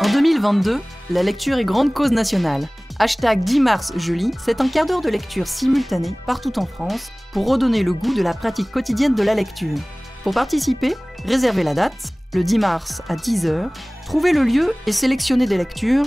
En 2022, la lecture est grande cause nationale. Hashtag 10 mars je c'est un quart d'heure de lecture simultanée partout en France pour redonner le goût de la pratique quotidienne de la lecture. Pour participer, réservez la date, le 10 mars à 10h, trouvez le lieu et sélectionnez des lectures,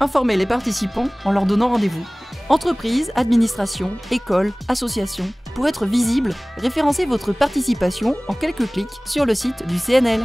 informez les participants en leur donnant rendez-vous. Entreprises, administrations, écoles, associations, pour être visible, référencez votre participation en quelques clics sur le site du CNL.